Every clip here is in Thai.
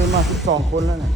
คืนมา12คนแล้วเนี่ย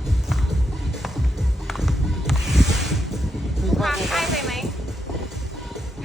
ความใกล้ไปไหม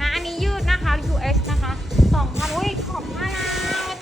นะอันนี้ยืดนะคะ US นะคะ2,000อุ้ยขอบมากนะ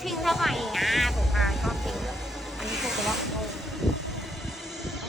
ทิ้งเท่าไหร่นะถูกค่ะชอบทิ้งอันนี้ถูกแล้ว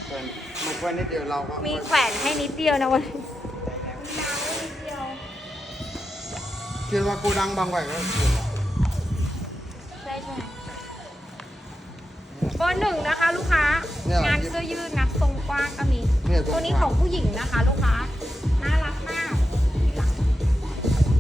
เป็นมันแค่นิดเดียวเราก็มีแขวนให้นิดเดียวนะวันนี้มีดาวให้นิดเดียวคิดว่ากูดังบางไว้ก็ เบอร์หนึ่งนะคะ ลูกค้างานเสื้อยืดนะทรงกว้างก็มี เนี่ยตัวนี้ของผู้หญิงนะคะ ลูกค้า น่ารักมากที่หลัง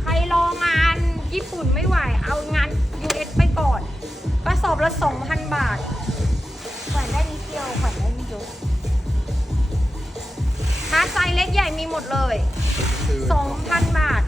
ใครรองานญี่ปุ่นไม่ไหว เอางาน US ไปก่อนกระสอบละ2,000 บาทแขวนได้นิดเดียวแขวนได้ไม่เยอะถ้าไซส์เล็กใหญ่มีหมดเลย คือ2,000 บาท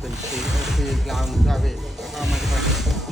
เป็นสีเอาสีกลางใช่พี่แล้วก็มาแค่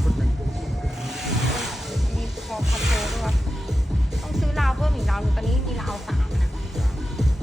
ชุ ดหนึ่งมีพอคาโตด้วยต้องซื้อราวเพิ่มอีกราวหนึงตอนนี้มีราวสามนะ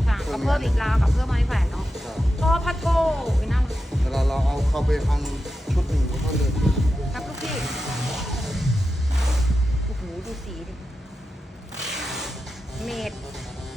สามก็เพิ่มอีกราวกับเพิ่มไม้แขวนเนาะใช่พอพัทโทอุ๊ยน่ารักเวลาเราเอาเข้าไปพันชุดหนึ่งแล้วก็เลยครับลูกพี่โอ้โหดูสีดิเมด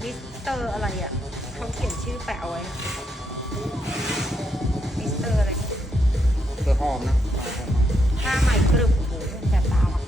มิสเตอร์อะไรอะเขาเขียนชื่อแปะเอาไว้นะมิสเตอร์อะไรเตอหอมนะผ้าใหม่กรึบโอ้โหแบบตาอะน่ามอง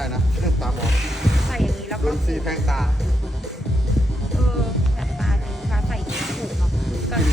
รักนานๆไม่ได้นะตาบอดใส่อย่างนี้แล้วโดก็นสีแทงตาเออแบบตาจริงค่ะใส่ถูกเนาะ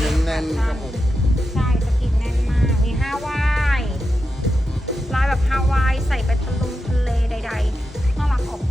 กินแน่นๆครับผมใช่สกินแน่นมากมีฮาวายลายแบบฮาวายใส่ไปทะลงทะเลใดๆน่ารักออก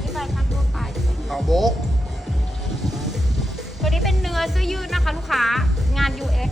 นี่แฟชั่นทั่วไปเอาโบกตัวนี้เป็นเนื้อเสื้อยืดนะคะลูกค้างาน US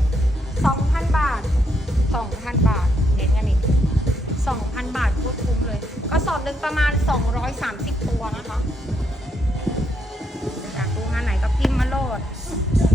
2,000 บาท 2,000 บาท สอบหนึ่งประมาณ 230 ตัวนะคะ อยากดูงานไหนก็พิมพ์มาโหลด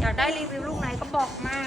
อยากได้รีวิวลูกไหนก็บอกมา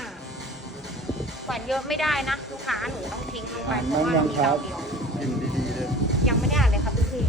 แขวนเยอะไม่ได้นะ ลูกค้าหนูต้องทิ้งลงไปเพราะว่าเรามีเราเดียวกินดีๆเลยยังไม่ได้อ่านเลยครับพี่พี่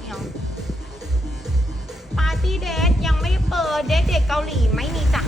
นี่เนาะปาร์ตี้เดทยังไม่ได้เปิดเดทเด็กเกาหลีไม่มีจ้ะ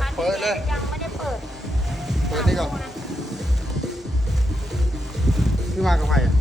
ปาร์ตี้เดทยังไม่ได้เปิด เปิดนี่ก่อนพี่มา กับใครอะ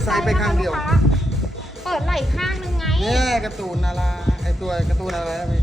มือใส่ไปข้างเดียวข้างซ้นะคะลูกค้าเปิดไหล่ข้างนึงไง เนี่ยการ์ตูนนาราไอตัวการ์ตูนอะไรนะพี่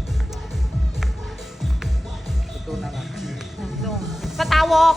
การ์ตูนนาราสตาร์วอล์ก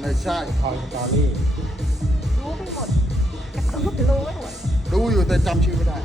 ไม่ใช่คอยสตอรี่รู้ไปหมดกระตุ้นรู้ไปหมดดูอยู่แต่จำชื่อไม่ได้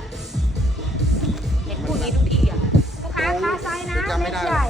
เห็นพูดนี้ทุกทีอะลูกค้าค่าไซส์นะจำไม่เล็กได้ใหญ่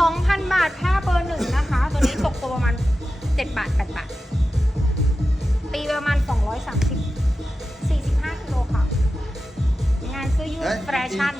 2,000 บาทผ้าเบอร์หนึ่งนะคะ ตัวนี้ตกตัวประมาณ 7 บาท 8 บาทตีไปประมาณ 230 45กิโลค่ะ งานเสื้อยืดเอ้ย แฟชั่น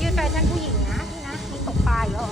ยืดแฟชั่นผู้หญิงนะพี่นะมีตกปลายเหรอ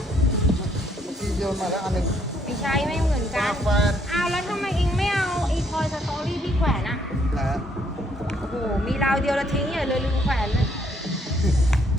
เมื่อกี้โยนมาแล้วอันหนึงไม่ใช่ไม่เหมือนกัฝานกแฟนอ้าวแล้วทำไมเองไม่เอาไอ้ทอยสตอรี่ที่แขวนอะนะฮะโอ้โห มีราวเดียวแล้วทิ้งอย่าเลยลืมแขวนเลย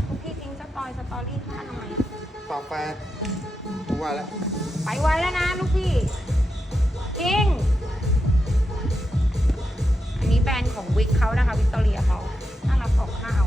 คุณพี่ทิ้งสตอยสตอรี่ข้างทำไมฝากแฟนผมว่าแล้ว ไปไวแล้วนะลูกพี่ จริง อันนี้แบรนด์ของวิกเขานะคะ วิกตอเรียเขาน่ารักของข้าว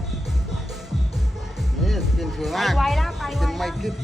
นี่เป็นสวยไปมากไไวแล้วไปไวเป็นไมละคลิป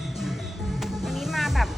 วันนี้มาแบบ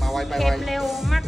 มาไวไปเค็มเร็ว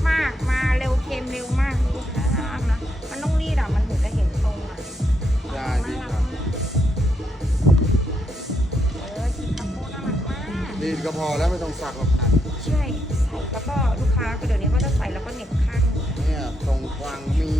มากๆ มาเร็วเค็มเร็วมากลูกค้านกนะ มันต้องรีดอะ มันถึงจะเห็นตรงอะ ได้ดีครับเออชิคาโก้น่ารักมาก ดีก็พอแล้วไม่ต้องสักหรอก แล้วก็ลูกค้าก็เดี๋ยวนี้ก็จะใส่แล้วก็เหน็บข้าง เนี่ยตรงกวางมี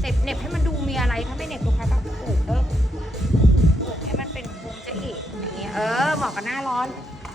เสร็จเหน็บให้มันดูมีอะไรถ้าไม่เหน็บลูกค้าก็ปลูกเด้อปลูกให้มันเป็นโครงจะเอกอย่างเงี้ยเออเหมาะกับหน้าร้อน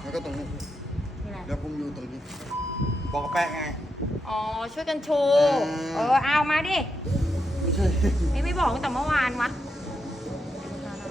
แล้วก็ตรงนี้นี่แหละแล้วผมอยู่ตรงนี้ บอกกับแป้งไง อ๋อช่วยกันโชว์อืมเออเอามาดิไม่ใช่ เอ้ยไม่บอกตั้งแต่เมื่อวานวะ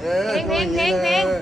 เออเพลงเพลงเพลงเพลงออ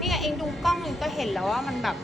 นี่ไงเองดูกล้องหนึ่งก็เห็นแล้วว่ามันแบบ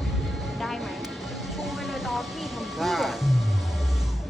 พี่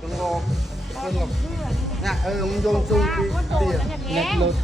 ทำเพื่ได้อต้องรอเพื่อนกับทำเพื่อนี่ไงเนี่ยเออมึงโยนโดซูนปีว่าโดนเตียเน็ตหลุด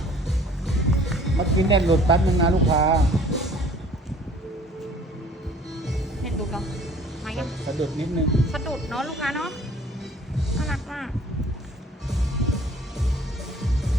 เมื่อกี้เน็ตหลุดแป๊บนึงนะลูกค้าเน็ตดูเนาะมายังสะดุดนิดนึงสะดุดเนาะลูกค้าเนาะน่ารักมาก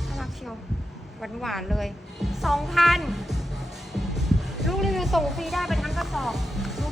น่ารักเชียวหวานหวานๆเลยสองพันลูกรีวิวส่งฟรีได้เป็นทั้งกระสอบ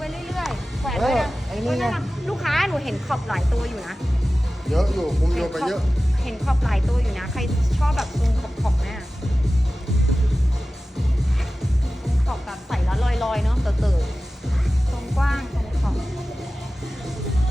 ไปเรื่อยๆแขวนไว้นะเออไอ้นี่ไงน่ารักลูกค้าหนูเห็นขอบหลายตัวอยู่นะ เยอะอยู่ผมโยนไปเยอะ เห็นขอบหลายตัวอยู่นะ ใครชอบแบบทรงขอบขอบๆเนี่ยทรงขอบแบบใส่แล้วลอยๆเนาะเต๋อๆทรงกว้างทรงขอบ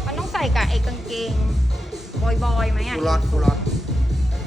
มันต้องใส่กับไอ้กางเกงบอยๆไหมอะกูรอดกูรอด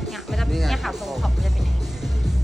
เนี่ยมันจะนี่ไง เนี่ยค่ะทรงขอบมันจะเป็นอย่างนี้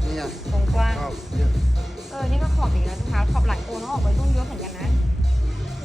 นี่ไงทรงกว้างก็เยอะ เออ นี่ก็ขอบอีกแล้วลูกค้าขอบหลายตัวเนาะออกไปรุ่นเยอะเหมือนกันนะ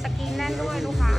สกรีนแน่นด้วยลูกค้า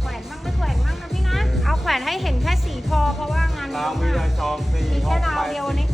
แขวนมั่งไม่แขวนมั่งนะพี่นะ เอาแขวนให้เห็นแค่สีพอเพราะว่างานดาเยวอะมีมากดาวจองสี่มีหแค่กดาวแปเดียววันนี้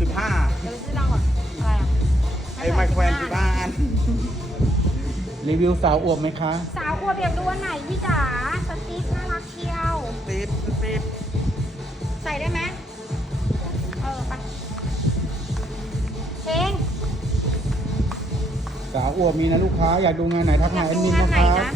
สิบห้าเดี๋ยวซื้อดาวก่อนอะไรอะไอ้ไมโครแวนสิบห้าอันรีวิวสาวอวบไหมคะ สาวอวบอยากดูอันไหนพี่จ๋าสตีฟน่ารักเชี อวบมีนะลูกค้าอยากดูงานไหนทักอยาหากแอดดูมินงานนะไหนครันะบ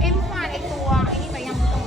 เอ็มวานไอตัวไอ้นี่ไปยังตรง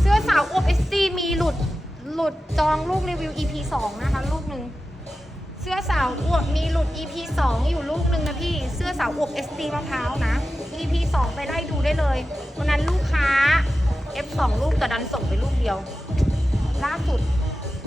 เสื้อสาวอวบเอสซีมีหลุดหลุดจองลูกรีวิว EP 2 นะคะ ลูกหนึ่งเสื้อสาวอวบมีหลุด EP 2 อยู่ลูกหนึ่งนะพี่เสื้อสาวอวบ SD มะพร้าวนะ EP 2 ไปไล่ดูได้เลยวันนั้นลูกค้า F2 ลูกแต่ดันส่งไปลูกเดียว ล่าสุด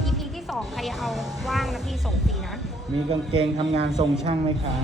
EP ที่ 2 ใครเอาว่างนะพี่ส่งฟรีนะ มีกางเกงทำงานทรงช่างไหมคะ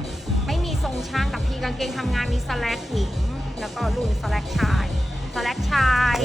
ไม่มีทร งช่างกับพี่กางเกงทำงานมีสแลกหญิง แล้วก็รุ่นสแลกชายสแลกชาย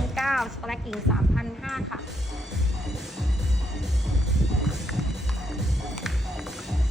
2,009สแลกหญิง3,500ค่ะ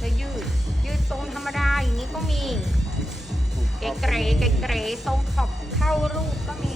จะยืดยืดทรงธรรมดาอย่างนี้ก็มี เก๋เก๋เก๋เก๋ทรงขอบเข้ารูปก็มี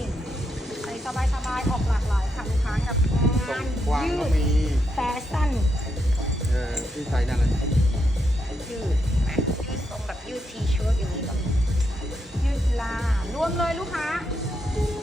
ใส่สบายๆออกหลากหลายค่ะลูกค้ากับตรงงานกวางยืก็ดมีแฟชั่นเออที่ใส่นั่นแหละ ลารวมเลยลูกค้า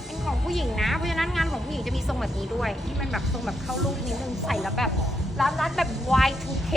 เป็นของผู้หญิงนะ เพราะฉะนั้นงานของผู้หญิงจะมีทรงแบบนี้ด้วย ที่มันแบบทรงแบบเข้ารูปนิดนึงใส่แล้วแบบรัดรัดแบบ Y2K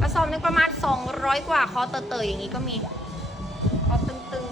กระสอบนึงประมาณ 200 กว่าคอเตอๆอย่างนี้ก็มีคอตึง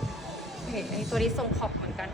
ๆเห็นไอ้ตัวนี้ทรงขอบเหมือนกัน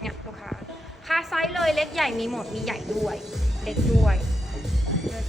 เนี่ยลูกค้าค่าไซส์เลยเล็กใหญ่มีหมดมีใหญ่ด้วย เล็กด้วย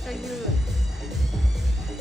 เสื้อยืด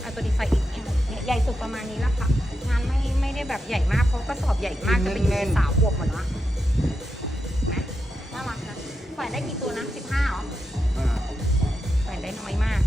เอาตัวดีไซน์อีกเนี่ย ใหญ่สุดประมาณนี้แล้วค่ะ งานไม่ไม่ได้แบบใหญ่มากเพราะกระสอบใหญ่มากจะเป็นสาวอวบหมดละเห็นไหมน่ารักนะแขวนได้กี่ตัวนะสิบห้าหรออ่าแขวนได้น้อยมาก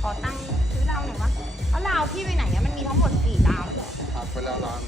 ขอตั้งซื้อราวหน่อยวะเอาราวพี่ไปไหนอะมันมีทั้งหมดสี่ราวเหรอหักไปแล้วร้าน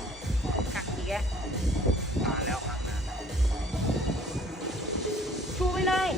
หักอีกแกนานแล้วหักนานแล้วชูไปเลย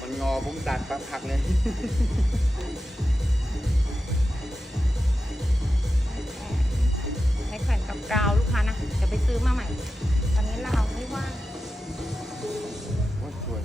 มันงอผมดัดปั๊บหักเลย จะไปซื้อมาใหม่ตอนนี้ราวไม่ว่างโอ้ยสวย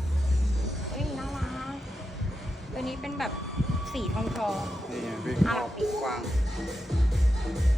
เอ้ยน่ารักตัวนี้เป็นแบบสีทองทอง นี่ไงวิ่งรอบกว้าง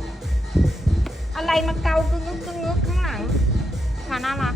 ๆอะไรมาเกากึงกึงกึงกึงข้างหลังค่ะน่ารัก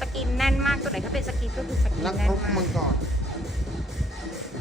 สกินแน่นมากตัวไหนถ้าเป็นสกินก็คือสกินนักแน่รนบมามักงกร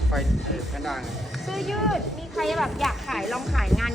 ไฟเอ่อแพนด้าไงเสื้อยืดมีใครแบบอยากขายลองขายงาน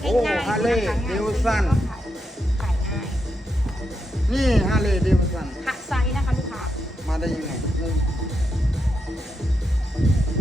โอ้ง่ายๆฮาร์เลย์นะคะงานเดวิสัน ก็ขายขายง่าย นี่ฮาร์เลย์เดวิสันหักไซส์นะคะลูกค้า มาได้ยังไงนี่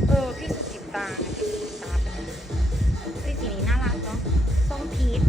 เออพี่สุจิตาเนี่ยพี่สุจิตาเป็นไอ้ยสีนี้น่ารักเนาะส้มพีช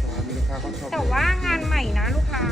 สวยมีลูกคาคอนชอบแต่ว่างานใหม่นะลูกค้า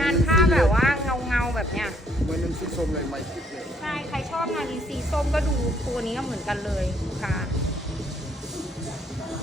งานผ้าแบบว่าเงาเงาๆแบบเนี้ยเหมือนน้ำซุปส้มเลยไม่คิดเลยใช่ใครชอบงานดีสีส้มก็ดูตัวนี้ก็เหมือนกันเลยลูกค้า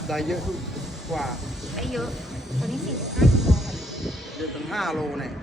ได้เยอะกว่าได้เยอะตัวนี้สี่สิบห้ากิโลค่ะ เยอะถึงห้าโลเนี่ย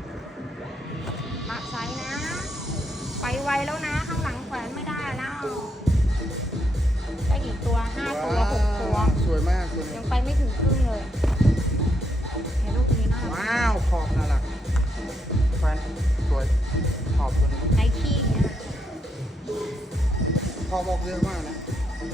มาไซส์นะ ไปไวแล้วนะ ข้างหลังแขวนไม่ได้แล้วได้กี่ตัวห้าตัวหกตัว สวยมากเลยยังไปไม่ถึงครึ่งเลยเห็นรูปนี้น่ารักว้าวขอบน่ารักแฟนสวยขอบตัวนี้ไนกี้เนี่ยขอบออกเยอะมากนะ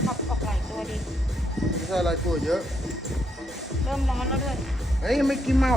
ขอบออกหลายตัวดีไม่ใช่อะไรตัวเยอะ เริ่มร้อนแล้วด้วยเฮ้ยไม่กินเมา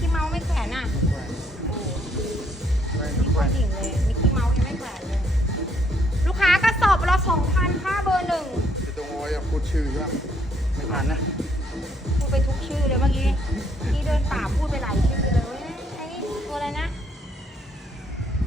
กกี้เมาส์ไม่แขวนอะแฟนโอ้แฟนนี่แฟคนนหญิงเลยมิกกี้เมาส์ยังไม่แขวนเลย ลูกค้ากระสอบละสองพันค่าเบอร์หนึ่งจะต้องโอ้ยพูดชื่อใช่ไหมไม่ทันนะพูดไปทุกชื่อเลยเมื่อกี้ที่เดินป่าพูดไปหลายชื่อเลยเว้ยไอ้นี่ตัวอะไรนะ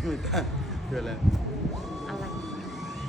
ไม่ทันเกิดอะไรอะไร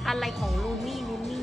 อะไรของลูนี่ลูนี่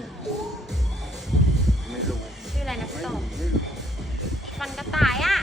ไม่รู้ชื่ออะไรนะไม่พี่ต่อรู้ไม่รู้ฟันกระต่ายอะ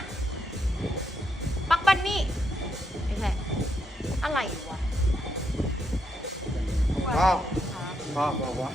พ่อคะพ่อบอกว่า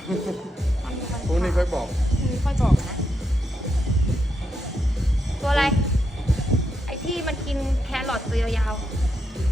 มันมันพวกนี้เคยบอกไม่ค่อยบอกนะ ตัวอะไร ไอ้ที่มันกินแครอทตัวยาว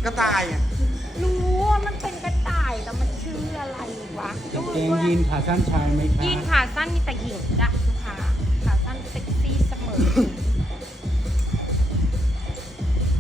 กระต่ายอะๆรู้ว่ามันเป็นกระต่ายแต่มันชื่ออะไรวะกางเกงยีนขาสั้นชายไหมคะยีนขาสั้นมีแต่หญิงจ้ะลูกค้าขาสั้นเซ็กซี่เสมอ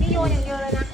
นี่โยนอย่างเดียวเลยนะ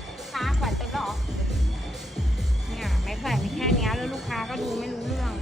กค้าก็ดูไม่รู้เรื่อง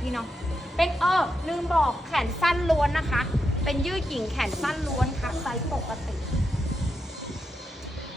พี่เนาะเป็นเออลืมบอกแขนสั้นล้วนนะคะ เป็นยืดหญิงแขนสั้นล้วนค่ะไซส์ปกติ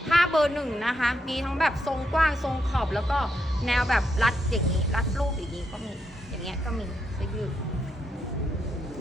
ผ้าเบอร์หนึ่งนะคะ มีทั้งแบบทรงกว้างทรงขอบแล้วก็แนวแบบรัดอย่างนี้ รัดรูปอย่างนี้ก็มี อย่างเงี้ยก็มีเสื้อยืด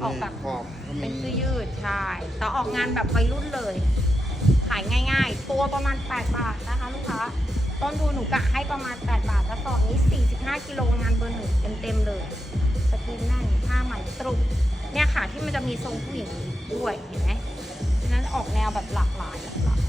ออกแบบขอบก็มีเป็นเสื้อยืดใช่แต่ออกงานแบบวัยรุ่นเลย ขายง่าย ๆ ตัวประมาณ8บาทนะคะ ลูกค้า ต้นดูหนูกะให้ประมาณ 8 บาทแล้วต่อนี้ 45 กิโลงานเบอร์หนึ่งเต็มๆเลย สกรีนแน่นผ้าใหม่ตรุกเนี่ยค่ะที่มันจะมีทรงผู้หญิงด้วยเห็นไหมฉะนั้นออกแนวแบบหลากหลายหลากหลาย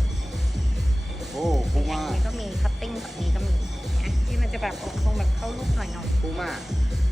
โอ้อปูย่างเงี้ยม่านี่ก็มีคัตติ้งแบบนี้ก็มีนะที่มันจะแบบออกทรงแบบเข้ารูปหน่อยๆปูม่า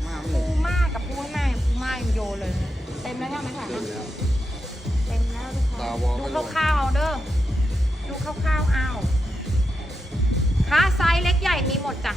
ม่าปูม่ากับปูแม่ปูม่ายังโยเลย เต็มแล้วใช่ไหมคะเต็มแล้วเต็มแล้วทุกคนตาวอลก็ดูเลยคร่าวๆเอาเด้อดูคร่าวๆเอา ค้าไซส์เล็กใหญ่มีหมดจ้ะ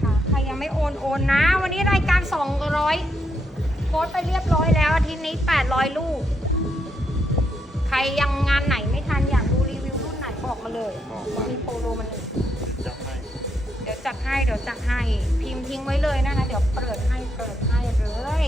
ใค่ะใครยังไม่โอนโอนนะ วันนี้รายการ 200โพสไปเรียบร้อยแล้วอาทิตย์นี้ 800 ลูก ใครยังงานไหนไม่ทันอยากดูรีวิวรุ่นไหนบอกมาเลยมีโปรโลมันเดี๋ย จัดให้เดี๋ยวจัดให้พิมพ์ทิ้งไว้เลยนะคะ เดี๋ยวเปิดให้เปิดให้เลย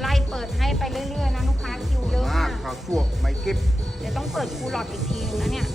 ไล่เปิดให้ไปเรื่อยๆนะลูกค้าคิวเยอะมามากกขาวชั่วไม่เก็บเดี๋ยวต้องเปิดคูลอดอีกทีนึงนะเนี่ย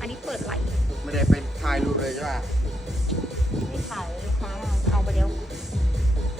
อันนี้เปิดไหลไม่ได้ไปถ่ายรูปเลยใช่ป่ะไม่ขายลูกค้าเอาไปเดี๋ยว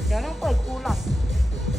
เดี๋ยวต้องเปิดคูลอด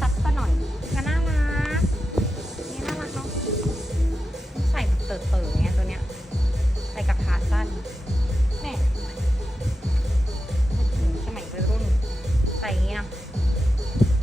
สักซะหน่อยก็น่ารักนี่น่ารักเนาะใส่แบบเติร์ๆเงี้ยตัวเนี้ยใส่กับขาสั้น ใส่เงี้ย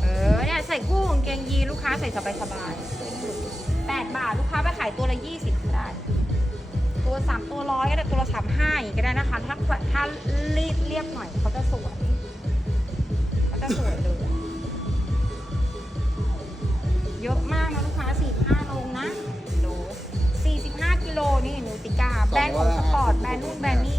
เออเนี่ยใส่คู่กางเกงยีนลูกค้าใส่สบายๆแปดบาทลูกค้าไปขายตัวละยี่สิบก็ได้ ตัวสามตัวร้อยก็ได้ตัวละสามห้าอย่างก็ได้นะคะ ถ้าถ้า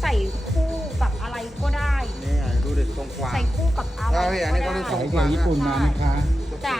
ใส่คู่กับอะไรก็ได้ นี่ไงดูเด็ดตรงกวาง ใส่คู่กับอะไรได้พี่อันนี้ก็ก็ได้รู้สึสายเดี่ยวญี่ปุ่นมาไหมคะจ๋า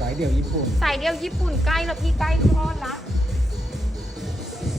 สายเดี่ยวญี่ปุ่นใส่เดียวญี่ปุ่นใกล้แล้วพี่ใกล้คลอดละ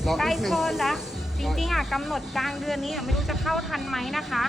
รอบใกล้นิดนึคงลอดละ จริงๆอะกำหนดกลางเดือนนี้อะไม่รู้จะเข้าทันไหมนะคะ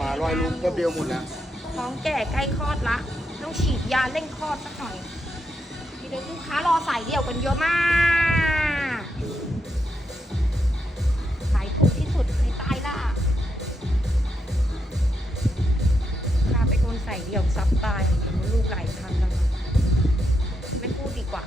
มาร้อยลูกก็เดียวหมดแล้วท้องแก่ใกล้คลอดละต้องฉีดยาเร่งคลอดสักหน่อยมีเด็กลูกค้ารอสายเดี่ยวกันเยอะมาก ใส่เดี่ยวซับตายโอ้โหลูกหลายพันแล้วนไม่พูดดีกว่า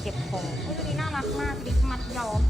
เก็บของเฮ้ยตัวนี้น่ารักมากลิปมัดยอม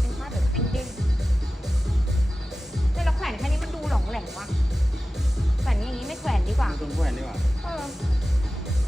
เป็นผ้าแบบเด้งๆเฮ้ยแล้วแขวนแค่นี้มันดูหลงแหลงวะแขวนอย่างนี้ไม่แขวนดีกว่าต้องแขวนดีกว่าเออ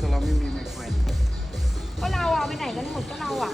ก็เราไม่มีไม้แขวนก็เราเอาไปไหนกันหมดก็เราอะ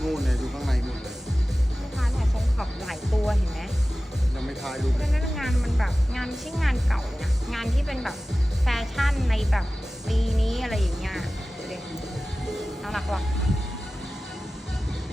นู่นเนี่ยอยู่ข้างในหมดเลยลูกค้าเนี่ยทรงขับหลายตัวเห็นไหม ยังไม่ทายลูเพราะนั้นงานมันแบบงานไม่ใช่งานเก่านะงานที่เป็นแบบแฟชั่นในแบบปีนี้อะไรอย่างเงี้ยดูดิน่ารักว่ะ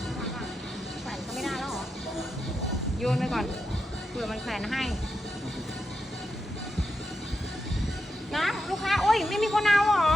น่ารักว่ะแขวนก็ไม่ได้แล้วเหรอโยนไปก่อนเผื่อมันแขวนให้นะลูกค้าโอ้ยไม่มีคนเอาเหรอ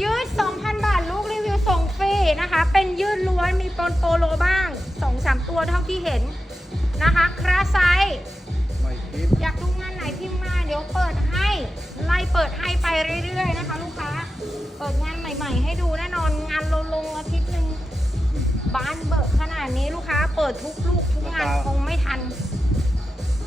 ยืด 2,000 บาทลูกรีวิวส่งฟรีนะคะ เป็นยืดล้วนมีปนโปโลบ้าง2-3ตัวเท่าที่เห็น นะคะคราไซส์ไม่คิดอยากดูงานไหนพิมพ์มาเดี๋ยวเปิดให้ไล่เปิดให้ไปเรื่อยๆนะคะ ลูกค้า เปิดงานใหม่ ๆ ให้ดูแน่นอนงานลงลงอาทิตย์หนึ่งบ้านเบิกขนาดนี้ลูกค้า เปิดทุกลูกทุกงานคงไม่ทัน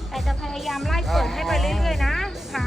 แต่จะพยายามไล่เปิดให้ไปเรื่อยๆนะลูกค้า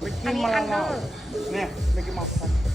ไม่คิอัดนนี้มาอันเดแล้อวร์เนี่ยไม่คิดมาเร็วน่ารัก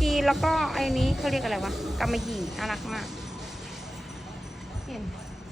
กีแล้วก็ไอ้นี้เขาเรียกอะไรวะกำมะหยี่น่ารักมากเปลี่ยน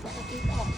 สกีออก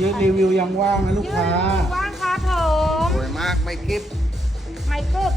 ยืดรีวิวยังว่างนะลูกค้ายืดว่างครับผมสวยมากไม่คิดไมเคิล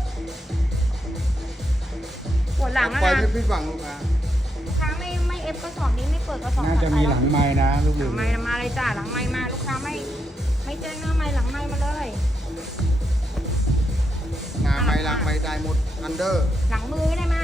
ปวดหลังปล่อยอะไม่นะพี่ฝังลูกค้าลูกค้าไม่ไม่เอฟกระสอบนี้ไม่เปิดกระสอบน่าจะมีหลังไม้นะ ลูกหรีลังวิวไม้มาเลยจ้าหลังไม้มาลูกค้าไม่ ไม่แจ้งหน้าไม้หลังไม้มาเลยงานไม่รักไม่ได้หมดอันเดอร์หลังมือได้ไหม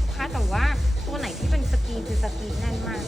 ลูกค้าแต่ว่าตัวไหนที่เป็นสกรีนคือสกรีนแน่นมาก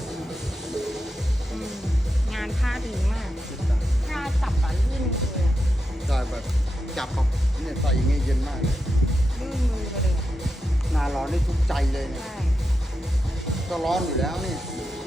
อืมงานผ้าดีมากผ้าจับอะลื่นเลยอะได้แบบจับแบบเนี่ยใส่อย่างเงี้ยเย็นมากเลยลื่นมือไปเลยอะหนาร้อนนี่ทุกใจเลยเนี่ยใช่ก็ร้อนอยู่แล้วนี่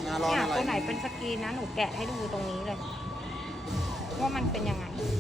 หนาร้อนเนี่ยอะไรตัวไหนเป็นสกรีนนะหนูแกะให้ดูตรงนี้เลย ว่ามันเป็นยังไงเนี่ย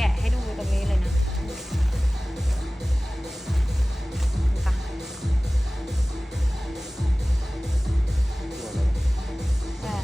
แกะให้ดูตรงนี้เลยนะดูจ้ะแต่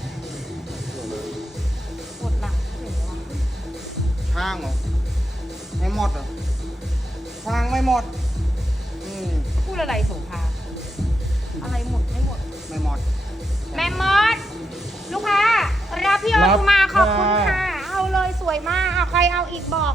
ปวดหลังถึงว่าช่างเหรอ ไม่หมดเหรอช่างไม่หมด อืม พูดอะไรโสภาอะไรหมดไม่หมด ไม่หมด แม่มด ลูกค้ารับพี่ออรับนมาขอบคุณค่ะ วยมากเอาใครเอาอีกบอก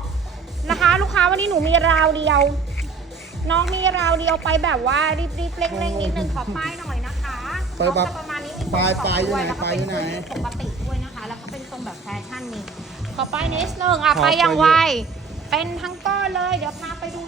นะคะ ลูกค้าวันนี้หนูมีราวเดียว น้องมีราวเดียวไปแบบว่ารีบๆเร่งๆนิดนึงขอป้ายหน่อยนะคะไปแบบน้องจะประมาณนี้มีปลายปลายอยู่ไหนแล้วก็ปลายอยู่ไหนเป็นปกติด้วยนะคะ แล้วก็เป็นทรงแบบแฟชั่นนี่ขอป้ายนิดนึงอะขอไปอย่างไปเยอะไวเป็นทั้งก้อนเลย เดี๋ยวพาไปดู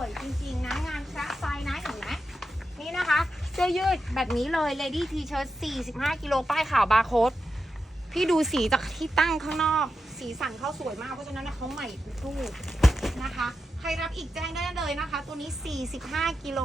วยจริงๆนะงานคลาสไซส์นะเห็นไหมนี่นะคะเสื้อยืดแบบนี้เลย Lady T-shirt 45 กิโลป้ายขาวบาร์โค้ดพี่ดูสีจากที่ตั้งข้างนอก สีสันเขาสวยมากเพราะฉะนั้นนะเขาใหม่ทุกรูปนะคะ ใครรับอีกแจ้งได้เลยนะคะ ตัวนี้ 45 กิโล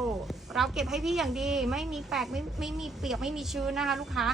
เราเก็บให้พี่อย่างดี ไม่มีแปลกไม่ไม่มีเปียกไม่มีชื้นนะคะ ลูกค้า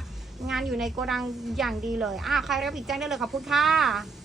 งานอยู่ในโกดังอย่างดีเลยอะใครรับอีกแจ้งได้เลยขอบคุณค่ะ